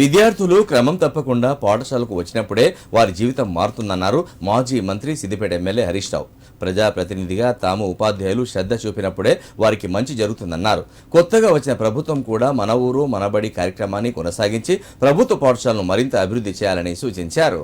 విద్యార్థులు క్రమం తప్పకుండా పాఠశాలకు వచ్చినప్పుడే వారి జీవితం మారుతుందన్నారు మాజీ మంత్రి సిద్దిపేట ఎమ్మెల్యే హరీష్ రావు. ప్రజాప్రతినిధిగా తాము ఉపాధ్యాయులు శ్రద్ధ చూపినప్పుడే వారికి మంచి జరుగుతుందన్నారు. కొత్తగా వచ్చిన ప్రభుత్వం కూడా మన ఊరు మనబడి కార్యక్రమాన్ని కొనసాగించి ప్రభుత్వ పాఠశాలను మరింత అభివృద్ధి చేయాలని సూచించారు.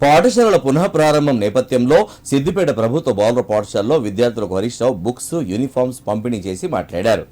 పాఠశాలల పునః ప్రారంభం నేపథ్యంలో సిద్దిపేట ప్రభుత్వ బాలుర పాఠశాలలో విద్యార్థులకు హరీష్ రావు బుక్స్ యూనిఫామ్స్ పంపిణీ చేసి మాట్లాడారు.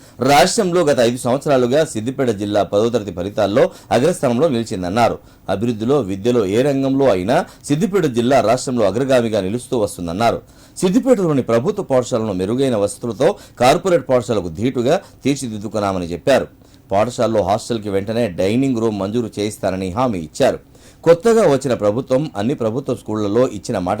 రాష్ట్రంలో గత ఐదు సంవత్సరాలుగా సిద్దిపేట జిల్లా పదో తరగతి ఫలితాల్లో అగ్రస్థానంలో నిలిచిందన్నారు. అభివృద్ధిలో విద్యలో ఏ రంగంలో అయినా సిద్దిపేట జిల్లా రాష్ట్రంలో అగ్రగామిగా నిలుస్తూ వస్తుందన్నారు. సిద్దిపేటలోని ప్రభుత్వ పాఠశాలను మెరుగైన వసతులతో కార్పొరేట్ పాఠశాలకు ధీటుగా తీర్చిదిద్దుకున్నామని చెప్పారు. పాఠశాలలో హాస్టల్కి వెంటనే డైనింగ్ రూమ్ మంజూరు చేయిస్తానని హామీ ఇచ్చారు. కొత్తగా వచ్చిన ప్రభుత్వం అన్ని ప్రభుత్వ స్కూళ్ళలో ఇచ్చిన మాట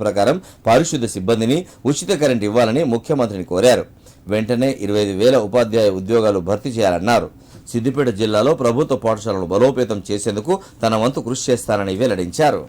ప్రకారం పారిశుద్ధ్య సిబ్బందిని ఉచిత కరెంట్ ఇవ్వాలని ముఖ్యమంత్రిని కోరారు. వెంటనే ఇరవై వేల ఉపాధ్యాయ ఉద్యోగాలు భర్తీ చేయాలన్నారు. సిద్దిపేట జిల్లాలో ప్రభుత్వ పాఠశాలను బలోపేతం చేసేందుకు తన వంతు కృషి చేస్తానని వెల్లడించారు.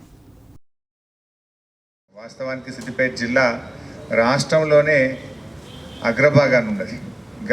వాస్తవానికి సిద్దిపేట జిల్లా రాష్ట్రంలోనే అగ్రభాగాన్ని ఉన్నది.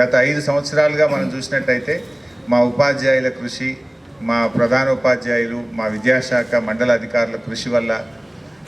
గత ఐదు సంవత్సరాలుగా మనం చూసినట్టయితే మా ఉపాధ్యాయుల కృషి మా ప్రధాన ఉపాధ్యాయులు మా విద్యాశాఖ మండల అధికారుల కృషి వల్ల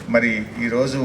మరి ఈరోజు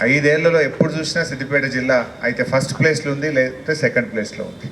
ఐదేళ్ళలో ఎప్పుడు చూసినా సిద్దిపేట జిల్లా అయితే ఫస్ట్ ప్లేస్లో ఉంది లేకపోతే సెకండ్ ప్లేస్లో ఉంది.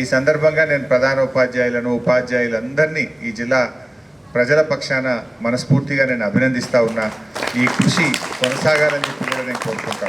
ఈ సందర్భంగా నేను ప్రధాన ఉపాధ్యాయులను ఉపాధ్యాయులందరినీ ఈ జిల్లా ప్రజల పక్షాన మనస్ఫూర్తిగా నేను అభినందిస్తూ ఉన్నా. ఈ కృషి కొనసాగాలని చెప్పి కూడా నేను కోరుకుంటా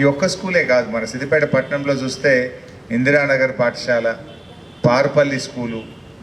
ఈ ఒక్క స్కూలే కాదు మన సిద్దిపేట పట్టణంలో చూస్తే ఇందిరానగర్ పాఠశాల Parupalli school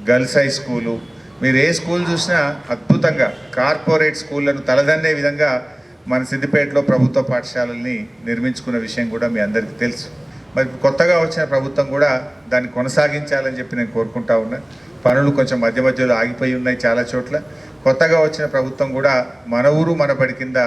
girls high school. మీరు ఏ స్కూల్ చూసినా అద్భుతంగా కార్పొరేట్ స్కూళ్ళను తలదన్నే విధంగా మన సిద్దిపేటలో ప్రభుత్వ పాఠశాలల్ని నిర్మించుకున్న విషయం కూడా మీ అందరికీ తెలుసు. మరి కొత్తగా వచ్చిన ప్రభుత్వం కూడా దాన్ని కొనసాగించాలని చెప్పి నేను కోరుకుంటా ఉన్నా. పనులు కొంచెం మధ్య మధ్యలో ఆగిపోయి ఉన్నాయి చాలా చోట్ల. కొత్తగా వచ్చిన ప్రభుత్వం కూడా మన ఊరు మన బడి కింద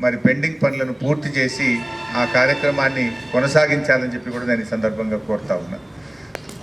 మరి పెండింగ్ పనులను పూర్తి చేసి ఆ కార్యక్రమాన్ని కొనసాగించాలని చెప్పి కూడా నేను ఈ సందర్భంగా కోరుతా ఉన్నా.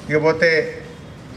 ఇకపోతే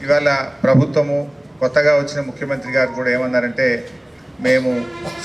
ఇవాళ ప్రభుత్వము కొత్తగా వచ్చిన ముఖ్యమంత్రి గారు కూడా ఏమన్నారంటే మేము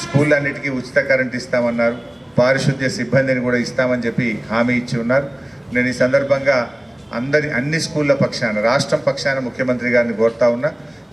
స్కూళ్ళన్నిటికీ ఉచిత కరెంట్ ఇస్తామన్నారు. పారిశుద్ధ్య సిబ్బందిని కూడా ఇస్తామని చెప్పి హామీ ఇచ్చి ఉన్నారు. నేను ఈ సందర్భంగా అందరి అన్ని స్కూళ్ళ పక్షాన రాష్ట్రం పక్షాన ముఖ్యమంత్రి గారిని కోరుతా ఉన్నా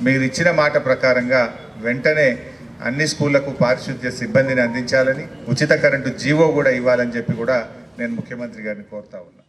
మీరు ఇచ్చిన మాట ప్రకారంగా వెంటనే అన్ని స్కూళ్ళకు పారిశుద్ధ్య సిబ్బందిని అందించాలని ఉచిత కరెంటు జీవో కూడా ఇవ్వాలని చెప్పి కూడా నేను ముఖ్యమంత్రి గారిని కోరుతా ఉన్నా.